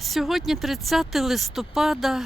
Сьогодні 30 листопада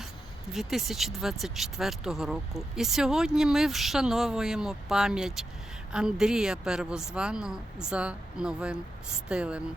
2024 року. І сьогодні ми вшановуємо пам'ять Андрія Перевозваного за новим стилем.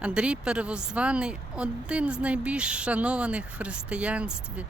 Андрій Перевозваний один з найбільш шанованих в християнстві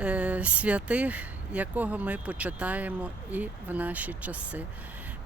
е, святих, якого ми почитаємо і в наші часи.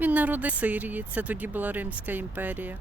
Він народився в Сирії, це тоді була Римська імперія,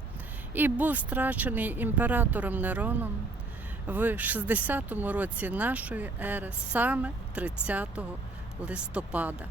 і був страчений імператором Нероном в 60-му році нашої ери, саме 30 листопада.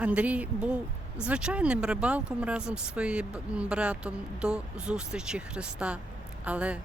Андрій був звичайним рибалком разом з своїм братом до зустрічі Христа, але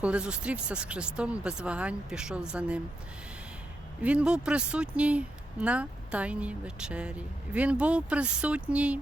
коли зустрівся з Христом, без вагань пішов за ним. Він був присутній на Тайній вечері. Він був присутній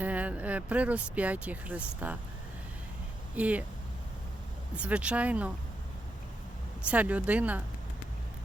е, е, при розп'ятті Христа. І, звичайно, ця людина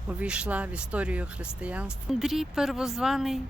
увійшла в історію християнства. Андрій Первозваний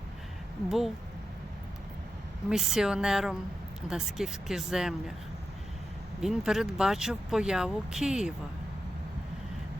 був місіонером на скіфських землях. Він передбачив появу Києва.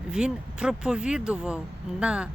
Він проповідував на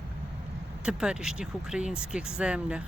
теперішніх українських землях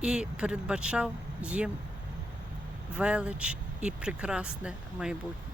і передбачав їм велич і прекрасне майбутнє.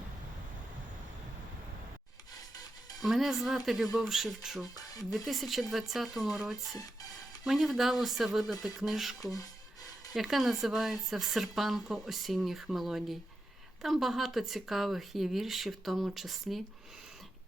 Мене звати Любов Шевчук. У 2020 році мені вдалося видати книжку, яка називається серпанку осінніх мелодій. Там багато цікавих є віршів, в тому числі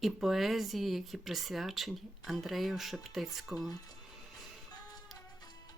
і поезії, які присвячені Андрею Шептицькому.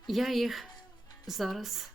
Я їх зараз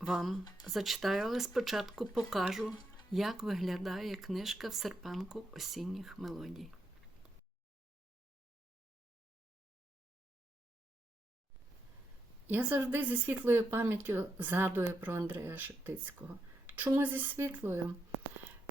вам зачитаю, але спочатку покажу, як виглядає книжка в серпанку осінніх мелодій. Я завжди зі світлою пам'яттю згадую про Андрея Шептицького. Чому зі світлою?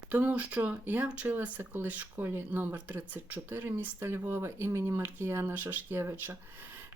Тому що я вчилася колись в школі номер 34 міста Львова імені Маркіяна Шашкевича.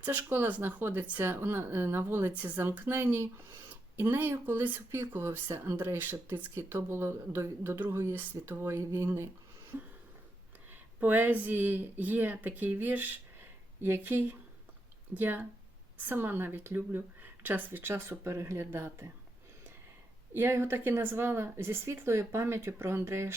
Ця школа знаходиться на, на вулиці Замкненій, і нею колись опікувався Андрей Шептицький, то було до, до Другої світової війни. Поезії є такий вірш, який я сама навіть люблю час від часу переглядати. Я його так і назвала зі світлою пам'яттю про Андрея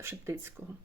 Шептицького.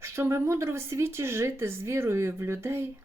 Щоби мудро в світі жити з вірою в людей,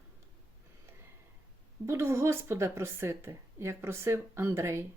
буду в Господа просити, як просив Андрей,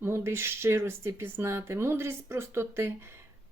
мудрість щирості пізнати, мудрість простоти,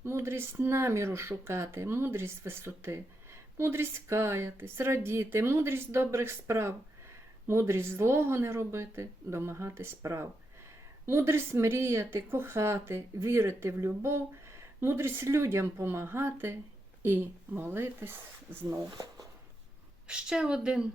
мудрість наміру шукати, мудрість висоти, мудрість каятись, радіти, мудрість добрих справ, мудрість злого не робити, домагатись прав. Мудрість мріяти, кохати, вірити в любов, мудрість людям помагати і молитись знов. Ще один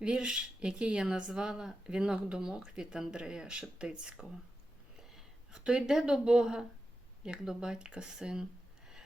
вірш, який я назвала Вінок думок від Андрея Шептицького. Хто йде до Бога, як до батька син,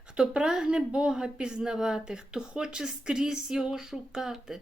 хто прагне Бога пізнавати, хто хоче скрізь його шукати,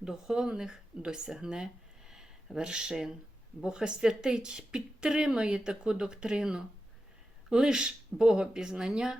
духовних досягне вершин. Бог освятить, підтримає таку доктрину. Лиш Богопізнання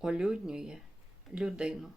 олюднює людину.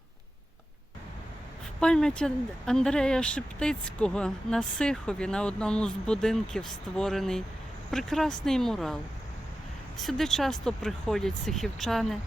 В пам'ять Андрея Шептицького на Сихові на одному з будинків створений прекрасний мурал. Сюди часто приходять сихівчани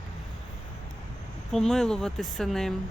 помилуватися ним,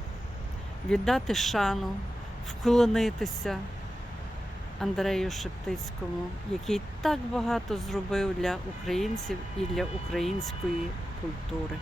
віддати шану, вклонитися. Андрею Шептицькому, який так багато зробив для українців і для української культури.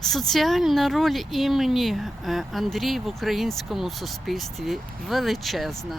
Соціальна роль імені е, Андрій в українському суспільстві величезна.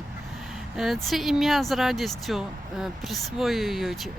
Е, Це ім'я з радістю е, присвоюють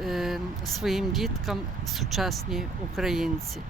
своїм діткам сучасні українці.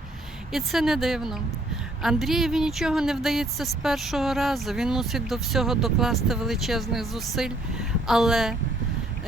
І це не дивно. Андрієві нічого не вдається з першого разу. Він мусить до всього докласти величезних зусиль, але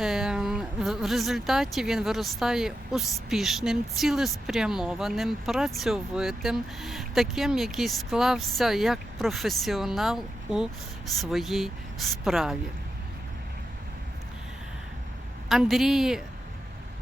е, в- в результаті він виростає успішним, цілеспрямованим, працьовитим, таким, який склався як професіонал у своїй справі. Андрій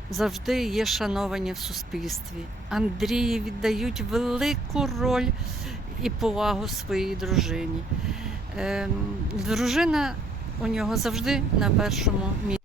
завжди є шановані в суспільстві. Андрії віддають велику роль і повагу своїй дружині. Ем, Дружина у нього завжди на першому місці.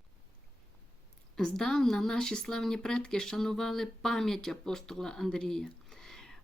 Здавна наші славні предки шанували пам'ять апостола Андрія.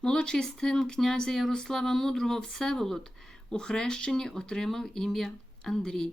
Молодший син князя Ярослава Мудрого Всеволод у хрещенні отримав ім'я Андрій.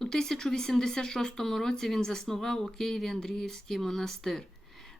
У 1086 році він заснував у Києві Андріївський монастир.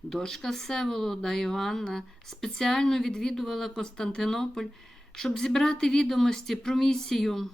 Дочка Всеволода Іоанна спеціально відвідувала Константинополь, щоб зібрати відомості про місію.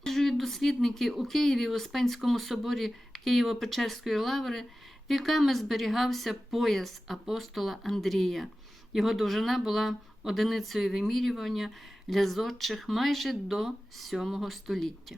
Стверджують дослідники у Києві в Успенському соборі Києво-Печерської лаври віками зберігався пояс апостола Андрія. Його довжина була одиницею вимірювання для зодчих майже до VII століття.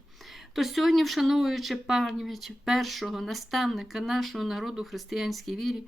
То сьогодні, вшановуючи пам'ять першого наставника нашого народу християнській вірі,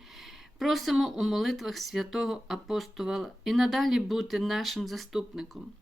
просимо у молитвах святого апостола і надалі бути нашим заступником.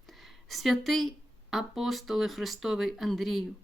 Святий апостоле Христовий Андрію,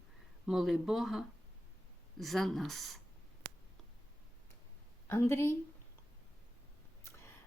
моли Бога за нас. Андрій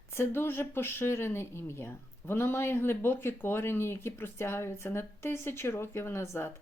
це дуже поширене ім'я. Воно має глибокі корені, які простягаються на тисячі років назад.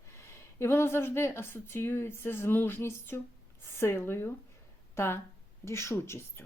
І воно завжди асоціюється з мужністю, силою та рішучістю.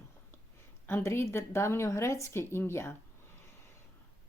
Андрій давньогрецьке ім'я.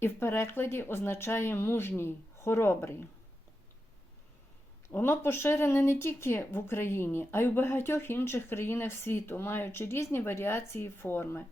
І в перекладі означає мужній, хоробрий. Воно поширене не тільки в Україні, а й у багатьох інших країнах світу, маючи різні варіації форми.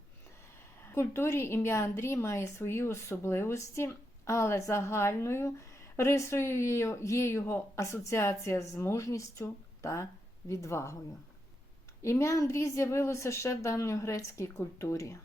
В культурі ім'я Андрій має свої особливості, але загальною рисою є його асоціація з мужністю та відвагою. Ім'я Андрій з'явилося ще в давньогрецькій культурі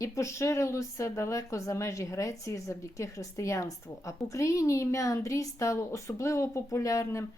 і поширилося далеко за межі Греції завдяки християнству. А в Україні ім'я Андрій стало особливо популярним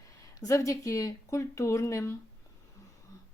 завдяки культурним,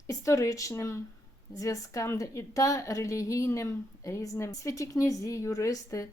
історичним зв'язкам та релігійним різним святі князі, юристи,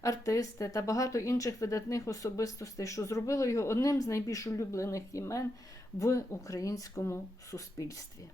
артисти та багато інших видатних особистостей, що зробило його одним з найбільш улюблених імен в українському суспільстві.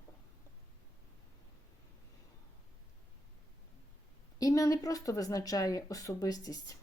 Ім'я не просто визначає особистість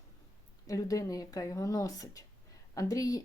людини, яка його носить. Андрій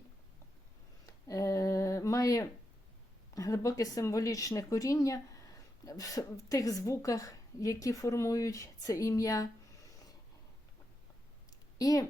е, має глибоке символічне коріння в, в тих звуках, які формують це ім'я. І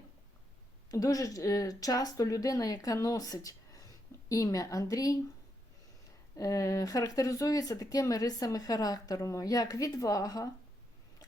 дуже е, часто людина, яка носить ім'я Андрій, е, характеризується такими рисами характеру, як відвага,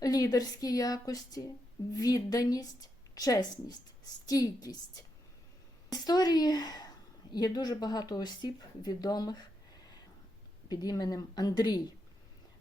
лідерські якості, відданість, чесність, стійкість. В історії є дуже багато осіб відомих під іменем Андрій.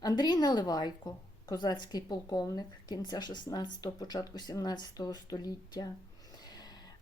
Андрій Наливайко, козацький полковник кінця 16-го, початку 17 століття.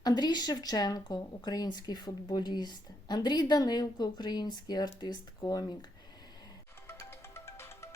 Андрій Шевченко, український футболіст, Андрій Данилко, український артист, комік.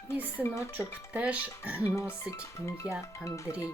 Мій синочок теж носить ім'я Андрій.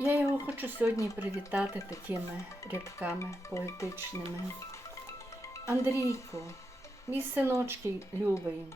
Я його хочу сьогодні привітати такими рядками поетичними. Андрійко, мій синочки любий,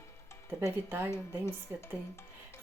тебе вітаю в День святий.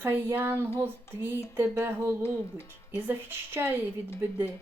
Хай янгол твій тебе голубить і захищає від біди.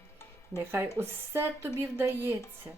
Нехай усе тобі вдається,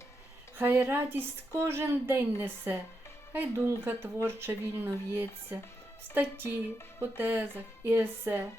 хай радість кожен день несе, хай думка творча вільно в'ється в статті, по тезах і есе,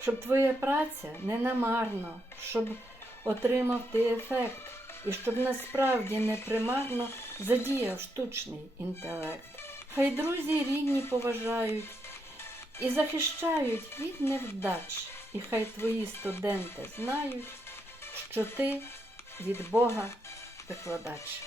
щоб твоя праця не намарно, щоб отримав ти ефект, і щоб насправді непримарно задіяв штучний інтелект. Хай друзі рідні поважають і захищають від невдач, і хай твої студенти знають, що ти від Бога викладач.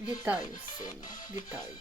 Вітаю, сину, вітаю.